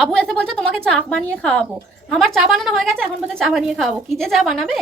বাবু এসে বলছে, তোমাকে চা বানিয়ে খাওয়াবো। আমার চা বানানো হয়ে গেছে, এখন বলছে, চা বানিয়ে খাওয়াবো। কি যে চা বানাবে?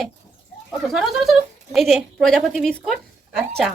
ওঠো, সরো সরো সরো। এই যে, প্রজাপতি বিস্কুট আর চা।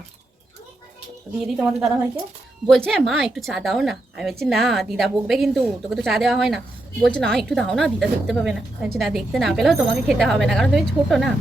দিয়ে দিই তোমাদের দাদা ভাইকে বলছে, মা, একটু চা দাও না। আমি বলছি, না, দিদা বকবে কিন্তু, তোকে তো চা দেওয়া হয় না। বলছে, না, একটু দাও না, দিদা দেখতে পাবে না। বলছি, না, দেখতে না পেলেও তোমাকে খেতে হবে না, কারণ তুমি ছোটো না।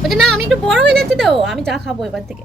বলছে, না, আমি একটু বড় হয়ে যাচ্ছি তো, আমি চা খাব এবার থেকে।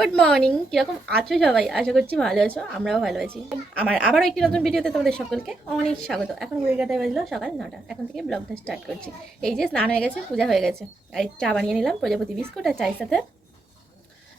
গুড মর্নিং কীরকম আছো সবাই? আশা করছি ভালো আছো, আমরাও ভালো আছি। আমার আবারও একটি নতুন ভিডিওতে তোমাদের সকলকে অনেক স্বাগত। এখন ঘড়ি কাটায় বাজলো সকাল নটা। এখন থেকে ব্লগটা স্টার্ট করছি। এই যে স্নান হয়ে গেছে, পূজা হয়ে গেছে। আর চা বানিয়ে নিলাম, প্রজাপতি বিস্কুট আর চায়ের সাথে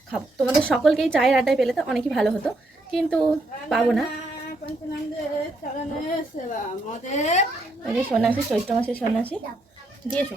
খাব। তোমাদের সকলকেই চায়ের আড্ডায় পেলে তো অনেকই ভালো হতো, কিন্তু পাবো না। সন্ন্যাসী চৈত্র মাসের সন্ন্যাসী। দিয়েছ।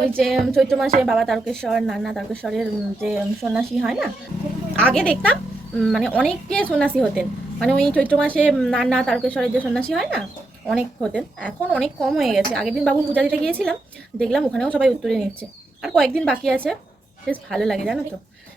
ওই যে চৈত্র মাসে বাবা তারকেশ্বর নানা তারকেশ্বরের যে সন্ন্যাসী হয় না? আগে দেখতাম মানে অনেকে সন্ন্যাসী হতেন। মানে ওই চৈত্র মাসে উম, নানা তারকেশ্বরের যে সন্ন্যাসী হয় না অনেক হতেন। এখন অনেক কম হয়ে গেছে। আগের দিন বাবু পূজা দিতে গিয়েছিলাম দেখলাম ওখানেও সবাই উত্তরে নিচ্ছে। আর কয়েকদিন বাকি আছে। বেশ ভালো লাগে জানো তো।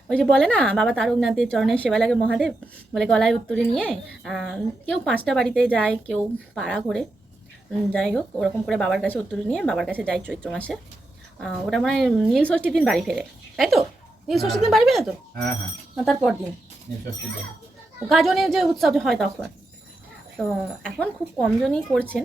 ওই যে বলে না বাবা তারকনাথের চরণের সেবা লাগে মহাদেব বলে গলায় উত্তরে নিয়ে কেউ পাঁচটা বাড়িতে যায় কেউ পাড়া করে যাই হোক ওরকম করে বাবার কাছে উত্তরে নিয়ে বাবার কাছে যায় চৈত্র মাসে। ওটা মানে নীল ষষ্ঠীর দিন বাড়ি ফেরে তাই তো? নীল ষষ্ঠীর দিন বাড়ি ফেরে তো? হ্যাঁ হ্যাঁ। তারপর দিন। গাজনের যে উৎসব হয় তখন। তো এখন খুব কমজনই করছেন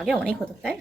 আগে অনেক হতো তাই?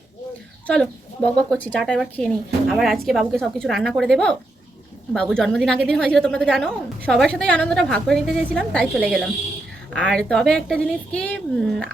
চলো বক বক করছি চাটা এবার খেয়ে নিই। আবার আজকে বাবুকে সব কিছু রান্না করে দেবো। বাবু জন্মদিন আগের দিন হয়েছিল তোমরা তো জানো। সবার সাথেই আনন্দটা ভাগ করে নিতে চেয়েছিলাম তাই চলে গেলাম। আর তবে একটা জিনিস কি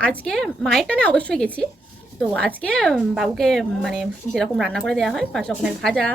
আজকে মায়ের টানে অবশ্যই গেছি। তো আজকে বাবুকে মানে যেরকম রান্না করে দেওয়া হয় পাঁচ রকমের ভাজা,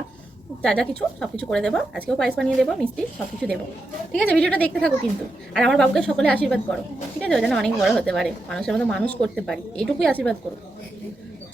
যা যা কিছু সব কিছু করে দেবো। আজকেও পায়েস বানিয়ে দেবো, মিষ্টি সব কিছু দেবো। ঠিক আছে, ভিডিওটা দেখতে থাকো কিন্তু। আর আমার বাবুকে সকলে আশীর্বাদ করো। ঠিক আছে, ও যেন অনেক বড় হতে পারে। মানুষের মতো মানুষ করতে পারি। এইটুকুই আশীর্বাদ করো।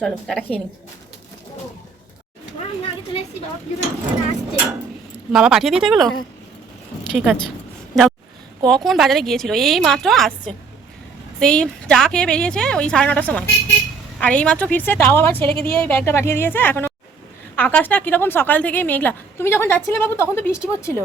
চলো তারা খেয়ে নিই। বাবা পাঠিয়ে দিতে গেলো ঠিক আছে। যাও। কখন বাজারে গিয়েছিল? এই মাত্র আসছে। সেই চা খেয়ে বেরিয়েছে ওই সাড়ে নটার সময়। আর এই মাত্র ফিরছে তাও আবার ছেলেকে দিয়ে এই ব্যাগটা পাঠিয়ে দিয়েছে এখনও আকাশটা কীরকম সকাল থেকেই মেঘলা। তুমি যখন যাচ্ছিলে বাবু তখন তো বৃষ্টি পড়ছিল।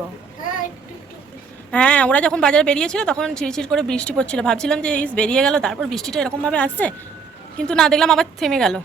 হ্যাঁ ওরা যখন বাজারে বেরিয়েছিল তখন ছিড়ছিড় করে বৃষ্টি পড়ছিল। ভাবছিলাম যে ইস বেরিয়ে গেল তারপর বৃষ্টিটা এরকমভাবে আসছে। কিন্তু না দেখলাম আবার থেমে গেল।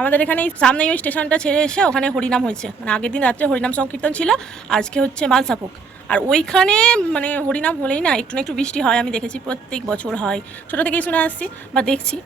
আমাদের এখানে এই সামনেই ওই স্টেশনটা ছেড়ে এসে ওখানে হরিনাম হয়েছে। মানে আগের দিন রাত্রে হরিনাম সংকীর্তন ছিল আজকে হচ্ছে মালসাপুক। আর ওইখানে মানে হরিনাম হলেই না একটু না একটু বৃষ্টি হয় আমি দেখেছি প্রত্যেক বছর হয়। ছোটো থেকেই শুনে আসছি বা দেখছি।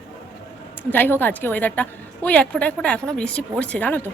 যাই হোক আজকে ওয়েদারটা ওই এক ফোঁটা এক ফোঁটা এখনও বৃষ্টি পড়ছে জানো তো?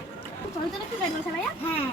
হ্যাঁ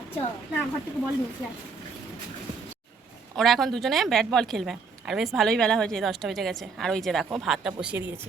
ওরা এখন দুজনে ব্যাট বল খেলবে। আর বেশ ভালোই বেলা হয়েছে দশটা বেজে গেছে। আর ওই যে দেখো ভাতটা বসিয়ে দিয়েছি।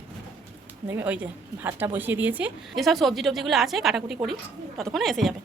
দেখবি ওই যে ভাতটা বসিয়ে দিয়েছি। যেসব সবজি টবজিগুলো আছে কাটাকুটি করি ততক্ষণে এসে যাবে।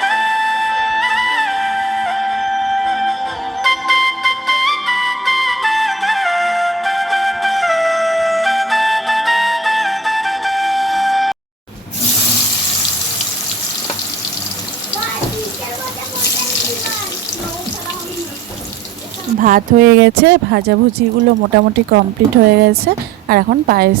ভাত হয়ে গেছে ভাজাভুজিগুলো মোটামুটি কমপ্লিট হয়ে গেছে। আর এখন পায়েস।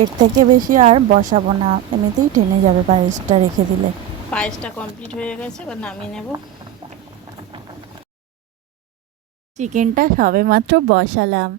এর থেকে বেশি আর বসাবো না। এমনিতেই টেনে যাবে পায়েসটা রেখে দিলে। পায়েসটা কমপ্লিট হয়ে গেছে এবার নামিয়ে নেব। চিকেনটা সবে মাত্র বসালাম।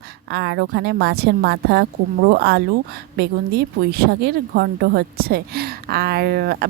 আর ওখানে মাছের মাথা, কুমড়ো, আলু, বেগুন দিয়ে পুঁই শাকের ঘন্ট হচ্ছে। আর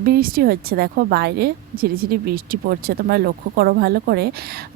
বৃষ্টি হচ্ছে, দেখো বাইরে ঝিরিঝিরি বৃষ্টি পড়ছে, তোমরা লক্ষ্য করো ভালো করে।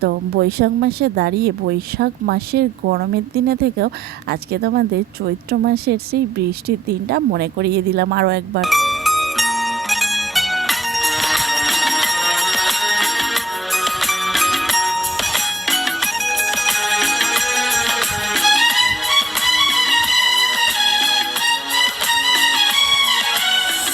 তো বৈশাখ মাসে দাঁড়িয়ে, বৈশাখ মাসের গরমের দিনে থেকেও আজকে তোমাদের চৈত্র মাসের সেই বৃষ্টির দিনটা মনে করিয়ে দিলাম আরও একবার।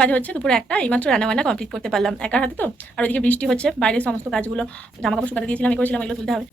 বাজে হচ্ছে, দুপুর একটা, এইমাত্র রান্না বান্না কমপ্লিট করতে পারলাম একার হাতে তো। আর ওইদিকে বৃষ্টি হচ্ছে বাইরের সমস্ত কাজগুলো জামা কাপড় শুকাতে দিয়েছিলাম এই করেছিলাম, এগুলো তুলতে হবে।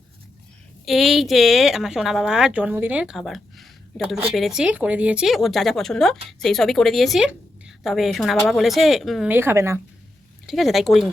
এই যে আমার সোনা বাবার জন্মদিনের খাবার, যতটুকু পেরেছি করে দিয়েছি, ওর যা যা পছন্দ সেই সবই করে দিয়েছি। তবে সোনা বাবা বলেছে এ খাবে না। ঠিক আছে, তাই করিনি।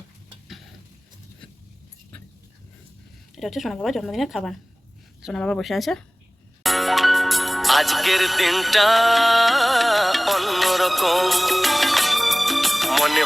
এটা হচ্ছে সোনা বাবার জন্মদিনের খাবার। সোনা বাবা বসে আছে। আজকের দিনটা অন্যরকম।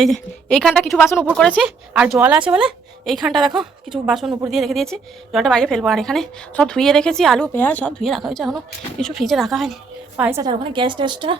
এই যে এইখানটা কিছু বাসন উপর করেছি, আর জল আছে বলে এইখানটা দেখো, কিছু বাসন উপর দিয়ে রেখে দিয়েছি, জলটা বাইরে ফেলব। আর এখানে সব ধুয়ে রেখেছি, আলু, পেঁয়াজ সব ধুয়ে রাখা হয়েছে এখনও, কিছু ফ্রিজে রাখা হয়নি। পায়েস আছে, আর ওখানে গ্যাস টেস্টটা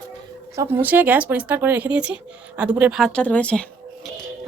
সব মুছে গ্যাস পরিষ্কার করে রেখে দিয়েছি, আর দুপুরের ভাত টাত রয়েছে।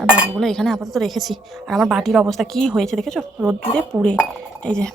আর বাবুগুলো এখানে আপাতত রেখেছি। আর আমার বাটির অবস্থা কি হয়েছে দেখেছ? রোদ্দুরে পুড়ে। এই যে,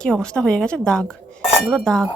কি অবস্থা হয়ে গেছে? দাগ। এগুলো দাগ।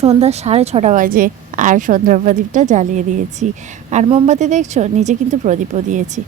সন্ধ্যা সাড়ে ছটা বাজে। আর সন্ধ্যার প্রদীপটা জ্বালিয়ে দিয়েছি। আর মোমবাতি দেখছ? নিচে কিন্তু প্রদীপও দিয়েছি।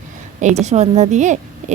এই যে সন্ধ্যা দিয়ে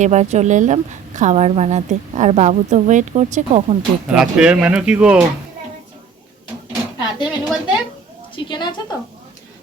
এবার চলে এলাম খাবার বানাতে। আর বাবু তো ওয়েট করছে কখন কেক রাতের মেনু কি গো? রাতের মেনু বলতে চিকেন আছে তো?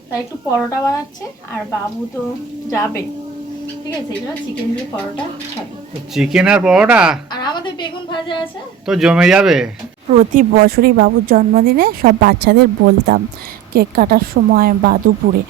তাই একটু পরোটা বানাচ্ছে আর বাবু তো যাবে। ঠিক আছে এই চিকেন দিয়ে পরোটা খাবে। চিকেন আর পরোটা? আর আমাদের বেগুন ভাজা আছে। তো জমে যাবে। প্রতি বছরই বাবুর জন্মদিনে সব বাচ্চাদের বলতাম কেক কাটার সময় বা দুপুরে।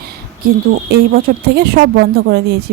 কিন্তু এই বছর থেকে সব বন্ধ করে দিয়েছি।